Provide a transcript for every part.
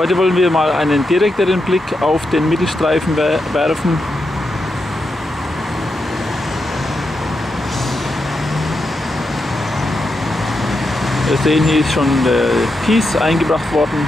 Heute wollen wir mal einen direkteren Blick auf den Mittelstreifen werfen. Wir sehen, hier ist schon der Kies eingebracht worden.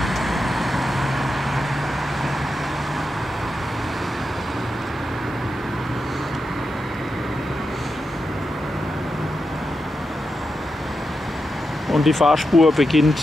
Und die Fahrspur beginnt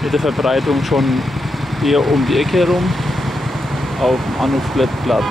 mit der Verbreitung schon hier um die Ecke herum auf dem Anuflettplatz.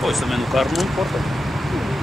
Poi se meno carro não importa.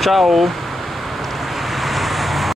Tchau!